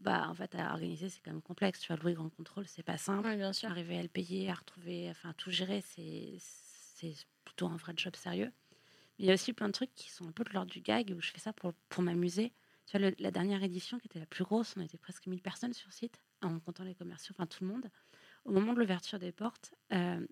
bah en fait à organiser c'est quand même complexe. Tu vois, louer grand contrôle, c'est pas simple. bien sûr. Arriver à le payer, à retrouver, enfin tout gérer, c'est c'est plutôt un vrai job sérieux. Mais il y a aussi plein de trucs qui sont un peu de l'ordre du gag où je fais ça pour, pour m'amuser. Tu vois, la dernière édition qui était la plus grosse, on était presque 1000 personnes sur site, en comptant les commerciaux, enfin tout le monde. Au moment de l'ouverture des portes, euh,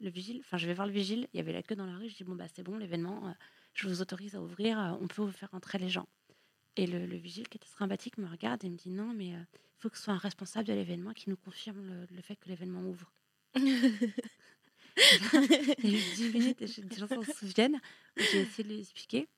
le vigile, enfin je vais voir le vigile, il y avait la queue dans la rue, je dis bon bah c'est bon l'événement, euh, je vous autorise à ouvrir, euh, on peut vous faire entrer les gens. Et le, vigile qui était sympathique me regarde et me dit non mais il faut que ce soit un responsable de l'événement qui nous confirme le, fait que l'événement ouvre. a eu 10 minutes et les gens s'en souviennent. J'ai essayé de lui expliquer.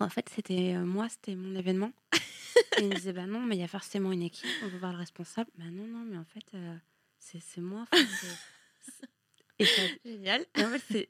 En fait, c'était moi, c'était mon événement. Et il me disait, bah non, mais il y a forcément une équipe, on veut voir le responsable. Bah non, non, mais en fait, c'est moi. Et Génial. Et en fait,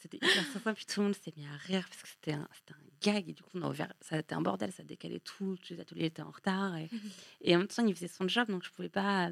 c'était hyper sympa. Puis tout le monde s'est mis à rire parce que c'était un, un, gag. Et du coup, on a ouvert, ça a été un bordel, ça décalait tout. Tous les ateliers étaient en retard. Et, et en même temps, il faisait son job, donc je pouvais pas.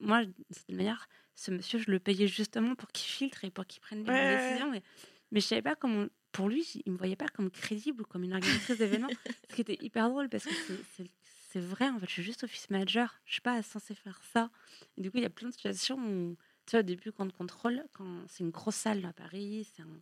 moi, de cette manière, ce monsieur, je le payais justement pour qu'il filtre et pour qu'il prenne des décisions. Mais, mais je savais pas comment. Pour lui, il me voyait pas comme crédible ou comme une organisatrice d'événements. ce qui était hyper drôle parce que c'est c'est vrai, en fait, je suis juste office manager. Je suis pas censée faire ça. Et du coup, il y a plein de situations où, tu vois, au début, quand on contrôle, quand c'est une grosse salle à Paris, c'est un...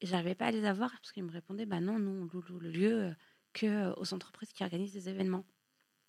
et j'arrivais pas à les avoir parce qu'ils me répondaient, bah non, nous, on loue le lieu euh, que euh, aux entreprises qui organisent des événements.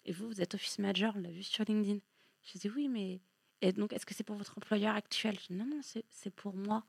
Et vous, vous êtes office manager, on l'a vu sur LinkedIn. Je dis oui, mais et donc, est-ce que c'est pour votre employeur actuel? Dis, Non, non, c'est pour moi.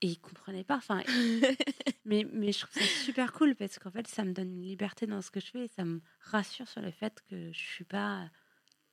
Et ils comprenaient pas. Enfin, mais, mais je trouve ça super cool parce qu'en fait, ça me donne une liberté dans ce que je fais et ça me rassure sur le fait que je suis pas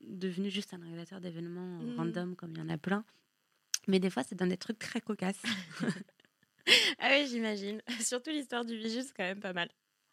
devenue juste un organisateur d'événements mmh. random comme il y en a plein. Mais des fois, ça donne des trucs très cocasses. ah oui, j'imagine. Surtout l'histoire du vigile, c'est quand même pas mal.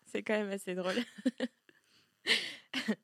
C'est quand même assez drôle.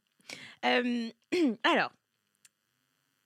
euh, alors,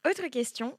autre question.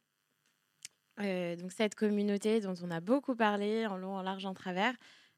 Euh, donc cette communauté dont on a beaucoup parlé en long, en large, en travers,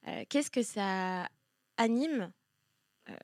euh, qu'est-ce que ça anime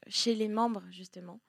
chez les membres justement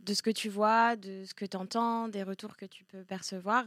de ce que tu vois, de ce que tu entends, des retours que tu peux percevoir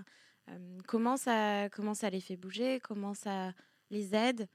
comment, ça, comment ça les fait bouger? Comment ça les aide?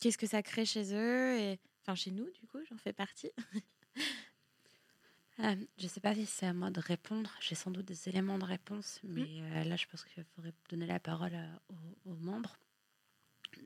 Qu'est-ce que ça crée chez eux? Et, Enfin, chez nous, du coup, j'en fais partie. je ne sais pas si c'est à moi de répondre. J'ai sans doute des éléments de réponse, mmh. mais là, je pense qu'il faudrait donner la parole aux, membres.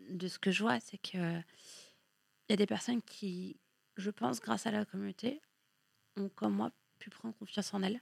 De ce que je vois, c'est qu'il y a des personnes qui, je pense, grâce à la communauté, ont, comme moi, pu prendre confiance en elles.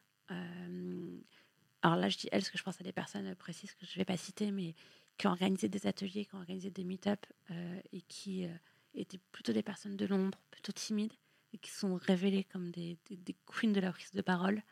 Alors là, je dis elles, parce que je pense à des personnes précises que je ne vais pas citer, mais qui ont organisé des ateliers, qui ont organisé des meet-up euh, et qui euh, étaient plutôt des personnes de l'ombre, plutôt timides, et qui sont révélées comme des, des, queens de la prise de parole.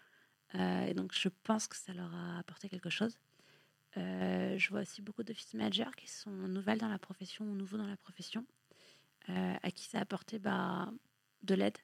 Euh, et donc, je pense que ça leur a apporté quelque chose. je vois aussi beaucoup d'office managers qui sont nouvelles dans la profession ou nouveaux dans la profession, à qui ça a apporté bah, de l'aide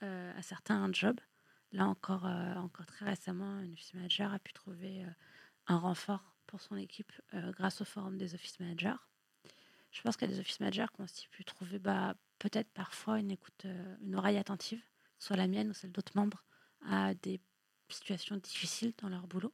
à certains jobs. Là encore, encore très récemment, une office manager a pu trouver un renfort pour son équipe euh, grâce au forum des office managers. Je pense qu'il y a des office managers qui ont aussi pu trouver bah, peut-être parfois une écoute, euh, une oreille attentive, soit la mienne ou celle d'autres membres, à des situations difficiles dans leur boulot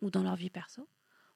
ou dans leur vie perso.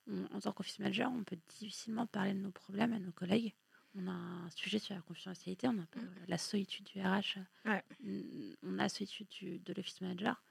en tant qu'office manager, on peut difficilement parler de nos problèmes à nos collègues. On a un sujet sur la confidentialité, on a un peu mm. la solitude du RH, on a la solitude de l'office manager.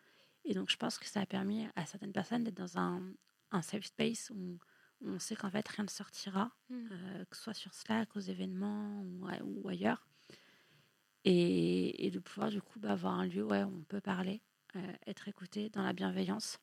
Et donc, je pense que ça a permis à certaines personnes d'être dans un, un safe space où, on sait qu'en fait rien ne sortira, mm. euh, que ce soit sur Slack, aux événements ou, ailleurs. Et, de pouvoir du coup bah, avoir un lieu où on peut parler, euh, être écouté dans la bienveillance.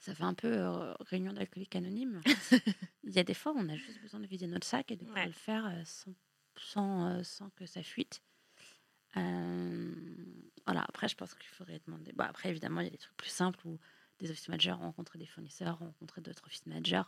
Ça fait un peu euh, réunion d'alcooliques anonymes. Il y a des fois où on a juste besoin de vider notre sac et de pouvoir le faire sans, sans, sans, que ça fuite. voilà, après, je pense qu'il faudrait demander. Bon, après, évidemment, il y a des trucs plus simples où des office managers, rencontrer des fournisseurs, rencontrer d'autres office managers.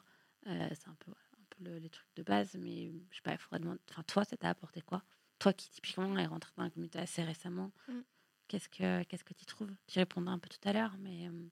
Euh, c'est un peu, un peu les trucs de base, mais je sais pas, il faudrait demander. Enfin, toi, ça t'a apporté quoi? Toi qui, typiquement, es rentré dans la communauté assez récemment, mm. qu'est-ce que qu'est-ce que tu trouves? Tu répondais un peu tout à l'heure, mais. Euh,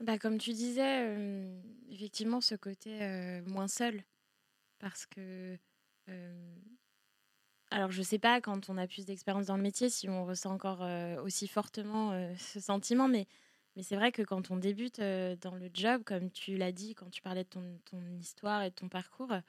bah, comme tu disais, euh, effectivement, ce côté moins seul. Parce que. alors, je sais pas, quand on a plus d'expérience dans le métier, si on ressent encore aussi fortement ce sentiment, mais mais c'est vrai que quand on débute euh, dans le job, comme tu l'as dit quand tu parlais de ton, ton, histoire et de ton parcours, euh,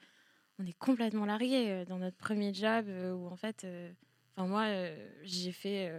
on est complètement largué euh, dans notre premier job où en fait, enfin moi, j'ai fait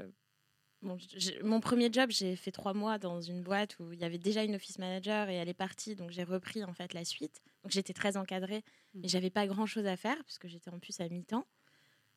mon premier job, j'ai fait trois mois dans une boîte où il y avait déjà une office manager et elle est partie, donc j'ai repris en fait la suite. Donc j'étais très encadrée, mmh. mais j'avais pas grand chose à faire parce que j'étais en plus à mi-temps.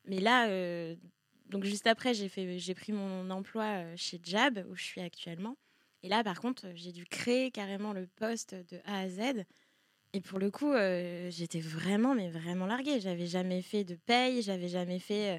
Mais là, donc juste après, j'ai fait, j'ai pris mon emploi chez Jab où je suis actuellement. Et là, par contre, j'ai dû créer carrément le poste de A à Z. Et pour le coup, euh, j'étais vraiment, mais vraiment larguée. J'avais jamais fait de paye, j'avais jamais fait euh, euh,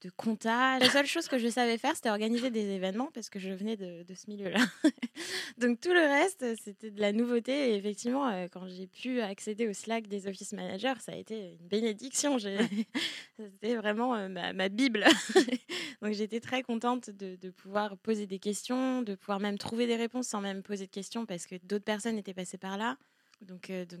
de compta. La seule chose que je savais faire, c'était organiser des événements parce que je venais de, ce milieu-là. Donc tout le reste, c'était de la nouveauté. Et effectivement, euh, quand j'ai pu accéder au Slack des office managers, ça a été une bénédiction. C'était vraiment euh, ma, Bible. Donc j'étais très contente de, pouvoir poser des questions, de pouvoir même trouver des réponses sans même poser de questions parce que d'autres personnes étaient passées par là. Donc, donc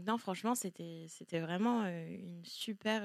non, franchement, c'était vraiment une super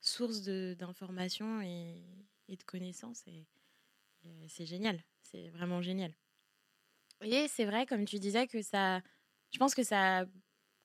source d'informations et, de connaissances. Et, c'est génial. C'est vraiment génial. Et c'est vrai, comme tu disais, que ça. Je pense que ça a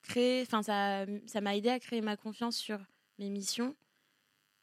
créé. Enfin, ça ça m'a aidé à créer ma confiance sur mes missions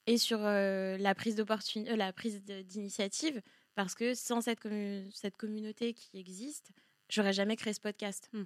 et sur euh, la prise d'opportunité, euh, la prise d'initiative. Parce que sans cette, cette communauté qui existe, j'aurais jamais créé ce podcast. Hmm.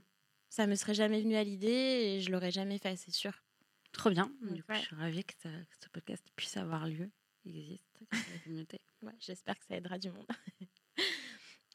Ça me serait jamais venu à l'idée et je l'aurais jamais fait, c'est sûr. Trop bien. Du coup, je suis ravie que, ce podcast puisse avoir lieu, il existe, la communauté. J'espère que ça aidera du monde.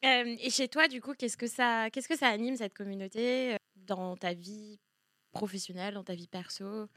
Euh, et chez toi, du coup, qu'est-ce que ça, qu'est-ce que ça anime cette communauté euh, dans ta vie professionnelle, dans ta vie perso?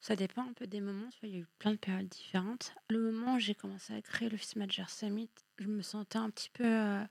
Ça dépend un peu des moments. Il y a eu plein de périodes différentes. Le moment où j'ai commencé à créer l'Office Manager Summit, je me sentais un petit peu, euh,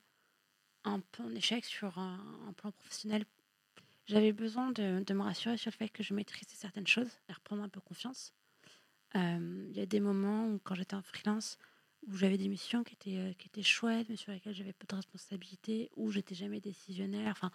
un peu en échec sur un plan professionnel j'avais besoin de, me rassurer sur le fait que je maîtrisais certaines choses et reprendre un peu confiance. Euh, il y a des moments où, quand j'étais en freelance, où j'avais des missions qui étaient, euh, qui étaient chouettes, mais sur lesquelles j'avais peu de responsabilité, où j'étais jamais décisionnaire. Enfin,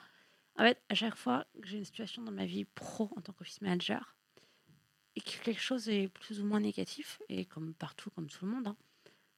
en fait, à chaque fois que j'ai une situation dans ma vie pro en tant qu'office manager, et que quelque chose est plus ou moins négatif, et comme partout, comme tout le monde, hein,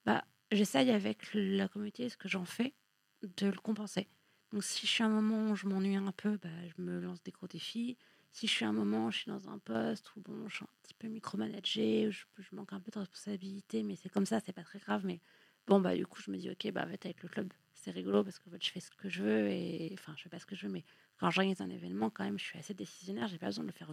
bah, j'essaye avec la communauté, ce que j'en fais, de le compenser Donc si je suis à un moment où je m'ennuie un peu, bah, je me lance des gros défis. Si je suis à un moment où je suis dans un poste où bon, je suis un petit peu micromanagé, je, je manque un peu de responsabilité, mais c'est comme ça, c'est pas très grave. Mais bon, bah du coup, je me dis, ok, bah en fait, avec le club, c'est rigolo parce que fait, je fais ce que je veux et enfin, je fais pas ce que je veux, mais quand j'organise un événement, quand même, je suis assez décisionnaire. J'ai pas besoin de le faire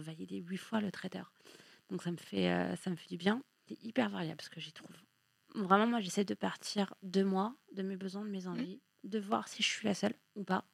valider huit fois le traiteur. Donc ça me fait, euh, ça me fait du bien. C'est hyper variable parce que j'y trouve. Vraiment, moi, j'essaie de partir de moi, de mes besoins, de mes mmh. De voir si je suis la seule ou pas.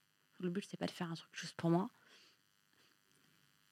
Le but, c'est pas de faire un truc juste pour moi.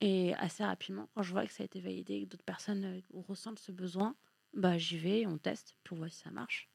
Et assez rapidement, quand je vois que ça a été validé, que d'autres personnes euh, ressentent ce besoin, bah j'y vais, on teste pour voir si ça marche.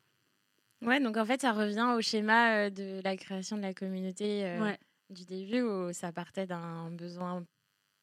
Ouais, donc en fait, ça revient au schéma euh, de la création de la communauté euh, du début où ça partait d'un besoin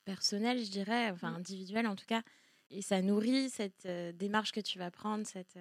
personnel, je dirais, enfin mm. individuel en tout cas, et ça nourrit cette démarche que tu vas prendre, cette,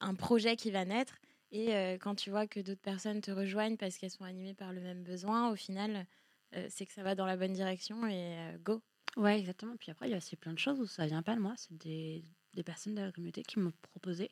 un projet qui va naître. Et quand tu vois que d'autres personnes te rejoignent parce qu'elles sont animées par le même besoin, au final, euh, c'est que ça va dans la bonne direction et euh, go. Ouais, exactement. Puis après, il y a aussi plein de choses où ça vient pas de moi. C'est des, personnes de la communauté qui m'ont proposé,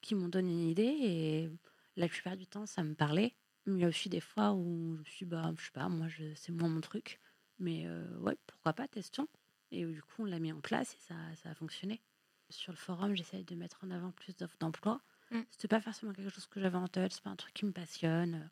qui m'ont donné une idée et la plupart du temps, ça me parlait. Il y a aussi des fois où je me suis bah, je sais pas, moi, c'est moins mon truc. Mais euh, ouais, pourquoi pas, testons. Et du coup, on l'a mis en place et ça, ça a fonctionné. Sur le forum, j'essaye de mettre en avant plus d'offres d'emploi. Mm. C'était pas forcément quelque chose que j'avais en tête, c'est pas un truc qui me passionne.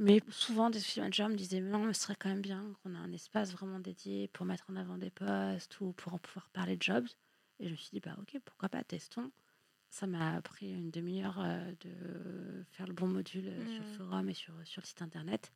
Mais souvent, des managers me disaient non, mais ce serait quand même bien qu'on ait un espace vraiment dédié pour mettre en avant des postes ou pour en pouvoir parler de jobs. Et je me suis dit, bah ok, pourquoi pas, testons. Ça m'a pris une demi-heure euh, de faire le bon module euh, sur le mmh. forum et sur, sur le site internet.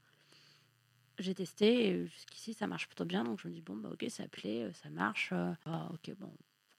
J'ai testé et jusqu'ici ça marche plutôt bien. Donc je me dis, bon, bah ok, ça plaît, euh, ça marche. Ah, ok, bon,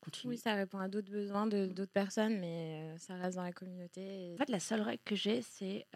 continue. Oui, ça répond à d'autres besoins de d'autres personnes, mais ça reste dans la communauté. En fait, la seule règle que j'ai, c'est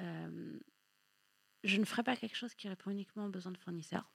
je ne ferai pas quelque chose qui répond uniquement aux besoins de fournisseurs.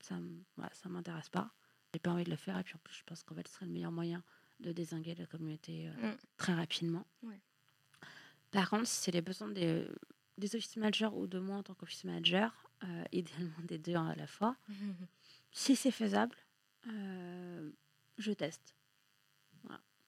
Ça ne ça m'intéresse pas. J'ai pas envie de le faire. Et puis en plus, je pense qu'en fait, ce serait le meilleur moyen de désinguer la communauté euh, mm. très rapidement. Par contre, si c'est les besoins des, des office managers ou de moi en tant qu'office manager, euh, idéalement des deux à la fois, si c'est faisable, euh, je teste.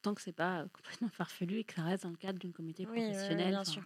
Tant que c'est pas complètement farfelu et que ça reste dans le cadre d'une communauté professionnelle. bien sûr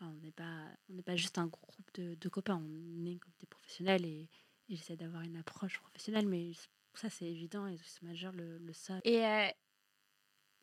on n'est pas, on n'est pas juste un groupe de, de, copains, on est une communauté professionnelle et, j'essaie d'avoir une approche professionnelle, mais ça c'est évident et ce majeur le, le savent. Et euh,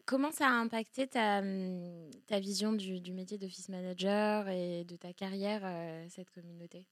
comment ça a impacté ta, ta vision du, du métier d'office manager et de ta carrière, euh, cette communauté?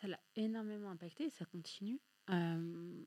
Ça l'a énormément impacté et ça continue. Euh,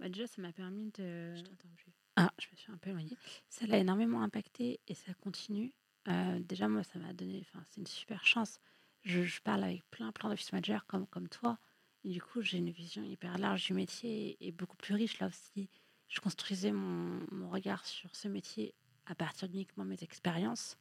bah, déjà, ça m'a permis de. Je t'entends plus. Ah, je me suis un peu éloignée. Ça l'a énormément impacté et ça continue. Euh, déjà, moi, ça m'a donné. C'est une super chance. Je, parle avec plein, plein d'office managers comme, comme toi. Et du coup, j'ai une vision hyper large du métier et, beaucoup plus riche. Là aussi, je construisais mon, mon regard sur ce métier à partir uniquement de mes expériences.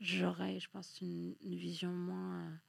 J'aurais, je pense, une, vision moins,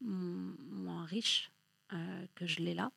moins riche euh, que je l'ai là.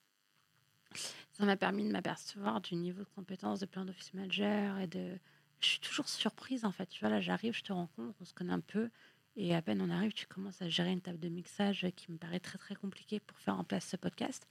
Ça m'a permis de m'apercevoir du niveau de compétence de plein d'office managers et de, je suis toujours surprise en fait. Tu vois, là, j'arrive, je te rencontre, on se connaît un peu. Et à peine on arrive, tu commences à gérer une table de mixage qui me paraît très très compliquée pour faire en place ce podcast.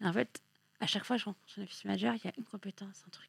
Et en fait, à chaque fois que je rencontre un office manager, il y a une compétence, un truc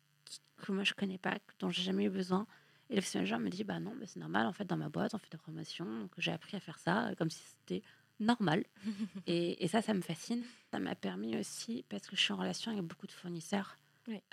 que moi je connais pas, dont j'ai jamais eu besoin. Et l'office manager me dit Bah non, mais c'est normal, en fait, dans ma boîte, on fait de la formation, donc j'ai appris à faire ça comme si c'était normal. et, et, ça, ça me fascine. Ça m'a permis aussi, parce que je suis en relation avec beaucoup de fournisseurs,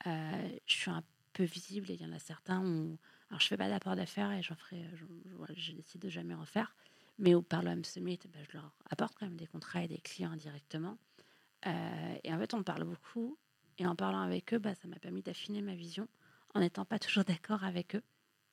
euh, je suis un peu visible et il y en a certains où. Alors, je fais pas d'apport d'affaires et j'en ferai. Je, décide de jamais en faire. Mais au, par le M Summit, ben, je leur apporte quand même des contrats et des clients indirectement. Euh, et en fait, on parle beaucoup. Et en parlant avec eux, bah, ça m'a permis d'affiner ma vision en n'étant pas toujours d'accord avec eux.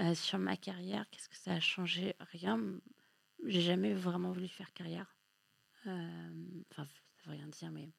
Euh, sur ma carrière, qu'est-ce que ça a changé Rien. J'ai jamais vraiment voulu faire carrière. Euh, enfin, ça veut rien dire, mais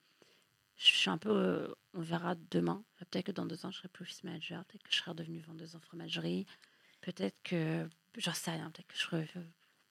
je suis un peu. Euh, on verra demain. Peut-être que dans deux ans, je serai plus office manager. Peut-être que je serai redevenue vendeuse en fromagerie. Peut-être que. J'en sais rien. Peut-être que je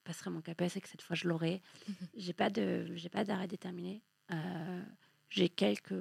passerai mon CAPES et que cette fois, je l'aurai. j'ai pas de, j'ai pas d'arrêt déterminé. Euh, j'ai quelques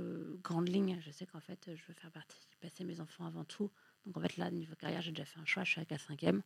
grandes lignes. Je sais qu'en fait, je veux faire partie, passer mes enfants avant tout. Donc en fait, là, niveau carrière, j'ai déjà fait un choix. Je suis à la cinquième.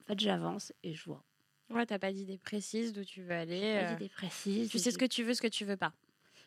En fait, j'avance et je vois. Ouais, t'as pas d'idée précise d'où tu veux aller. Pas euh, d'idée précise. Tu sais ce que tu veux, ce que tu veux pas.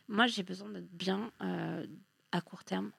Moi, j'ai besoin d'être bien euh, à court terme.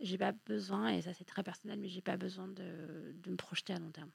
J'ai pas besoin, et ça c'est très personnel, mais j'ai pas besoin de, de, me projeter à long terme.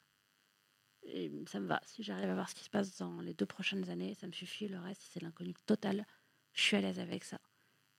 Et ça me va. Si j'arrive à voir ce qui se passe dans les deux prochaines années, ça me suffit. Le reste, c'est l'inconnu total. Je suis à l'aise avec ça.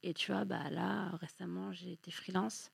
Et tu vois, bah, là, récemment, j'ai été freelance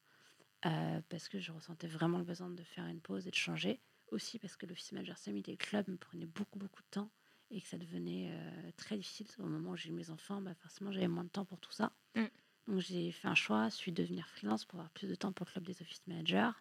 euh, parce que je ressentais vraiment le besoin de faire une pause et de changer. Aussi parce que l'Office Manager Summit et le club me prenaient beaucoup, beaucoup de temps et que ça devenait euh, très difficile. Au moment où j'ai eu mes enfants, bah, forcément, j'avais moins de temps pour tout ça. Mm. Donc, j'ai fait un choix, je suis devenir freelance pour avoir plus de temps pour le club des Office Managers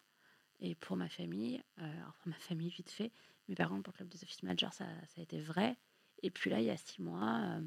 et pour ma famille. Euh, alors, pour ma famille, vite fait. Mais par contre, pour le club des Office Managers, ça, ça a été vrai. Et puis là, il y a six mois,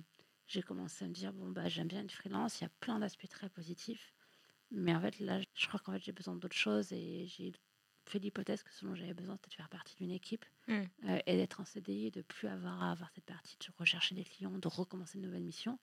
j'ai commencé à me dire bon, bah, j'aime bien être freelance, il y a plein d'aspects très positifs. Mais en fait, là, je crois qu'en fait, j'ai besoin d'autre chose et j'ai fait l'hypothèse que selon j'avais besoin, c'était de faire partie d'une équipe mm. euh, et d'être en CDI de plus avoir à avoir cette partie de rechercher des clients, de recommencer une nouvelle mission.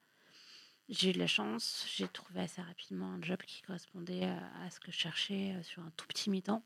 J'ai eu de la chance, j'ai trouvé assez rapidement un job qui correspondait à, ce que je cherchais euh, sur un tout petit mi-temps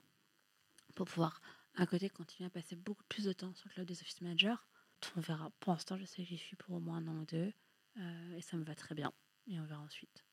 pour pouvoir, à côté, continuer à passer beaucoup plus de temps sur le club des office managers. On verra. Pour l'instant, je sais que j'y suis pour au moins un an ou deux euh, et ça me va très bien. Et on verra ensuite.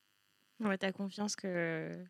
Ouais, t'as confiance que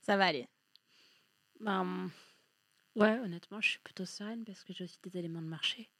ça va aller. Ben, ouais, honnêtement, je suis plutôt sereine parce que j'ai aussi des éléments de marché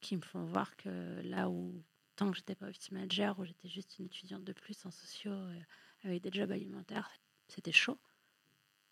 qui me font voir que là où, tant que j'étais pas office manager, où j'étais juste une étudiante de plus en sociaux euh, avec des jobs alimentaires, c'était chaud.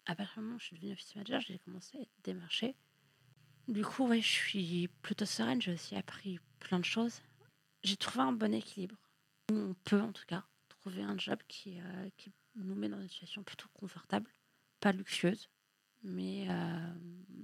À partir du moment où je suis devenue office manager, j'ai commencé à être. Du coup, ouais, je suis plutôt sereine. J'ai aussi appris plein de choses. J'ai trouvé un bon équilibre. On peut, en tout cas, trouver un job euh, qui nous met dans une situation plutôt confortable, pas luxueuse, mais, euh,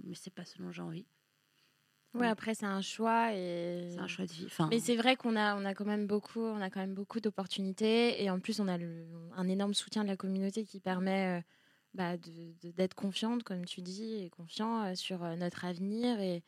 mais c'est pas selon j'ai envie. Ouais, après c'est un choix et c'est un choix de vie. mais c'est vrai qu'on a on a quand même beaucoup on a quand même beaucoup d'opportunités et en plus on a un énorme soutien de la communauté qui permet euh, bah, d'être confiante comme tu dis et confiant euh, sur notre avenir et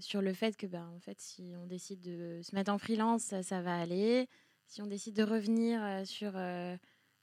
sur le fait que bah, en fait si on décide de se mettre en freelance ça, ça va aller si on décide de revenir sur euh,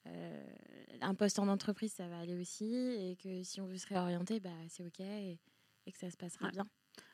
un poste en entreprise, ça va aller aussi. Et que si on veut se réorienter, bah, c'est OK et, que ça se passera bien.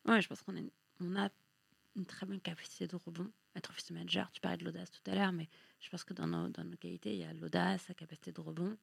Ouais, je pense qu'on on a une très bonne capacité de rebond. Être office manager, tu parlais de l'audace tout à l'heure, mais je pense que dans nos, dans nos qualités, il y a l'audace, la capacité de rebond.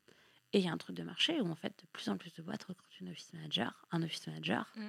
Et il y a un truc de marché où, en fait, de plus en plus de boîtes recrutent une office manager, un office manager. Mm.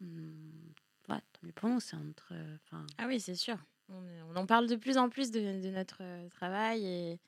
Hmm, ouais, tant mieux pour nous, c'est entre. Ah oui, c'est sûr. On, on, en parle de plus en plus de, de notre travail et,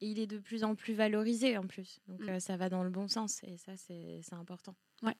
et il est de plus en plus valorisé en plus. Donc mm. euh, ça va dans le bon sens et ça, c'est important. Ouais.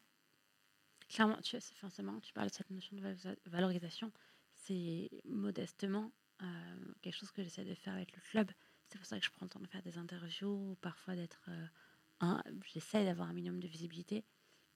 Clairement, tu, forcément, tu parles de cette notion de valorisation. C'est modestement euh, quelque chose que j'essaie de faire avec le club. C'est pour ça que je prends le temps de faire des interviews, parfois d'être. Euh, j'essaie d'avoir un minimum de visibilité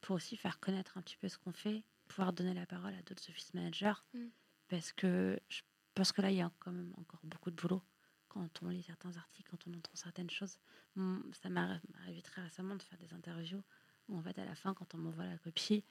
pour aussi faire connaître un petit peu ce qu'on fait, pouvoir donner la parole à d'autres office managers. Mm. Parce que je pense que là, il y a quand même encore beaucoup de boulot quand on lit certains articles, quand on entend certaines choses. Ça m'est arrivé très récemment de faire des interviews où, en fait, à la fin, quand on m'envoie la copie,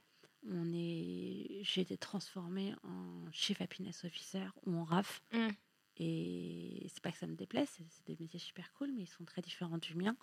on est, j'ai été transformée en Chief Happiness Officer ou en RAF. Mm. Et c'est pas que ça me déplaise, c'est des métiers super cool, mais ils sont très différents du mien.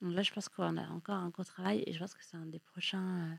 Donc là, je pense qu'on a encore un gros travail et je pense que c'est un des prochains, euh,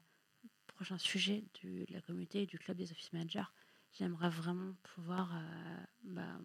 prochains sujets de la communauté et du club des office managers. J'aimerais vraiment pouvoir euh, bah,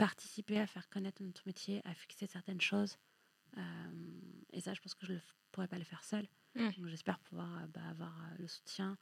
participer à faire connaître notre métier, à fixer certaines choses. Euh, et ça, je pense que je ne pourrais pas le faire seul. Mm. J'espère pouvoir euh, bah, avoir euh, le soutien,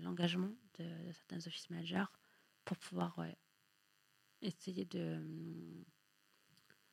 l'engagement de, certains office managers pour pouvoir essayer de,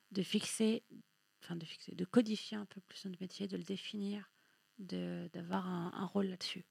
de fixer, enfin de fixer, de codifier un peu plus notre métier, de le définir, d'avoir un, un, rôle là-dessus.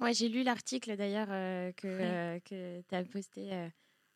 Ouais, j'ai lu l'article d'ailleurs que, que tu as posté euh,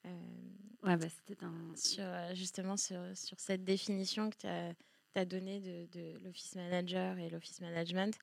ouais, bah, c'était sur, euh, justement sur, sur, cette définition que tu as, as donnée de, de l'office manager et l'office management.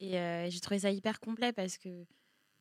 Et euh, j'ai trouvé ça hyper complet parce que,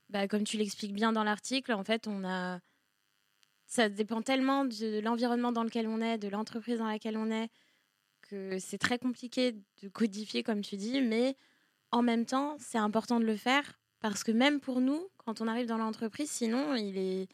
bah, comme tu l'expliques bien dans l'article, en fait, on a. Ça dépend tellement de l'environnement dans lequel on est, de l'entreprise dans laquelle on est, que c'est très compliqué de codifier, comme tu dis, mais en même temps, c'est important de le faire parce que même pour nous, quand on arrive dans l'entreprise, sinon, il est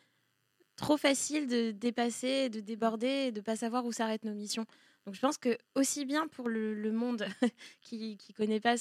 trop facile de dépasser, de déborder et de pas savoir où s'arrêtent nos missions. Donc je pense que aussi bien pour le, monde qui ne connaît pas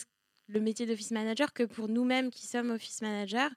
le métier d'office manager que pour nous-mêmes qui sommes office manager,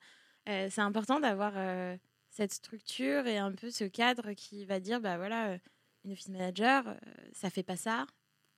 euh, c'est important d'avoir euh, cette structure et un peu ce cadre qui va dire bah voilà, euh, une office manager, ça fait pas ça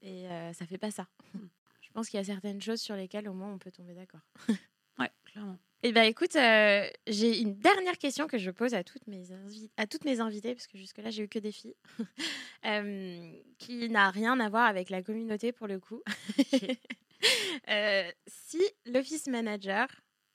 et ça fait pas ça. je pense qu'il y a certaines choses sur lesquelles au moins on peut tomber d'accord. ouais, clairement. Eh bien, écoute, euh, j'ai une dernière question que je pose à toutes mes, à toutes mes invitées, parce que jusque-là, j'ai eu que des filles, euh, qui n'a rien à voir avec la communauté pour le coup. Euh, si l'office manager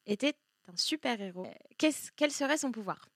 était un super-héros, quel serait son pouvoir?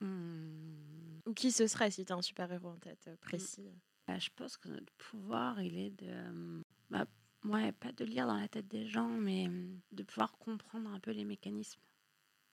Hmm. Ou qui ce serait si tu as un super-héros en tête précis? Bah, Je pense que notre pouvoir, il est de... Bah, ouais, pas de lire dans la tête des gens, mais mmh, de pouvoir comprendre un peu les mécanismes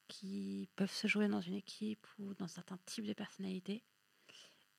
qui peuvent se jouer dans une équipe ou dans certains types de personnalités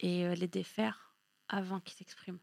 et euh, les défaire avant qu'ils s'expriment.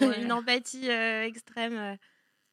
Une empathie euh, extrême. Euh.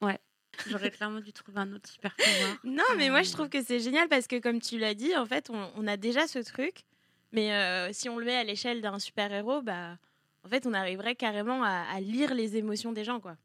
Ouais. J'aurais clairement dû trouver un autre super pouvoir. Non, mais moi je trouve que c'est génial parce que comme tu l'as dit, en fait, on, a déjà ce truc, mais si on le met à l'échelle d'un super héros, bah, en fait, on arriverait carrément à, à lire les émotions des gens, quoi.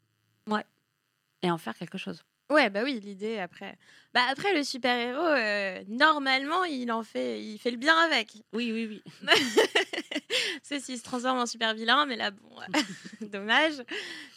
Et en faire quelque chose. Ouais, bah oui, l'idée après. Bah après, le super-héros, euh, normalement, il en fait, il fait le bien avec. Oui, oui, oui. C'est s'il se transforme en super-vilain, mais là, bon, dommage.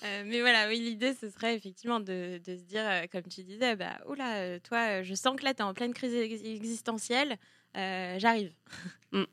Euh, mais voilà, oui, l'idée, ce serait effectivement de, de se dire, euh, comme tu disais, bah, oula, toi, je sens que là, tu es en pleine crise existentielle, j'arrive. Mm.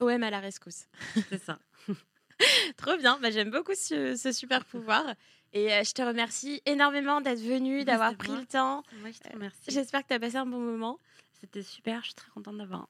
OM à la rescousse. C'est ça. Trop bien, bah, j'aime beaucoup ce, ce super pouvoir. Et euh, je te remercie énormément d'être venu, d'avoir pris le temps. Moi, je te remercie. J'espère que tu as passé un bon moment. C'était super, je suis très contente d'avoir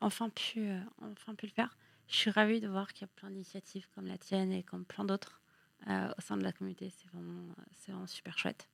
enfin pu, euh, enfin pu le faire. Je suis ravie de voir qu'il y a plein d'initiatives comme la tienne et comme plein d'autres euh, au sein de la communauté. C'est vraiment, vraiment super chouette.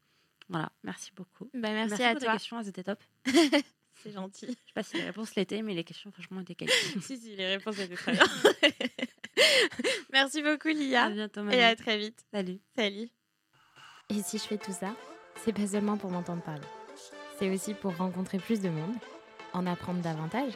Voilà, merci beaucoup. Bah, merci, à toi. Les questions, elles étaient top. C'est gentil. Je sais pas si les réponses l'étaient, mais les questions, franchement, étaient qualifiées. si, si, les réponses étaient très bien. merci beaucoup, Lia. À bientôt, Et à très vite. Salut. Salut. Et si je fais tout ça, c'est pas seulement pour m'entendre parler. C'est aussi pour rencontrer plus de monde, en apprendre davantage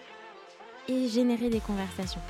et générer des conversations.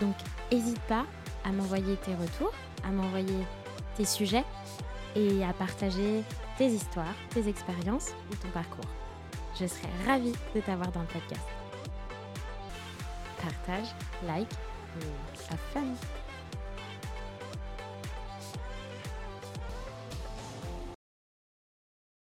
Donc, n'hésite pas à m'envoyer tes retours, à m'envoyer tes sujets et à partager tes histoires, tes expériences ou ton parcours. Je serais ravie de t'avoir dans le podcast. Partage, like et have fun!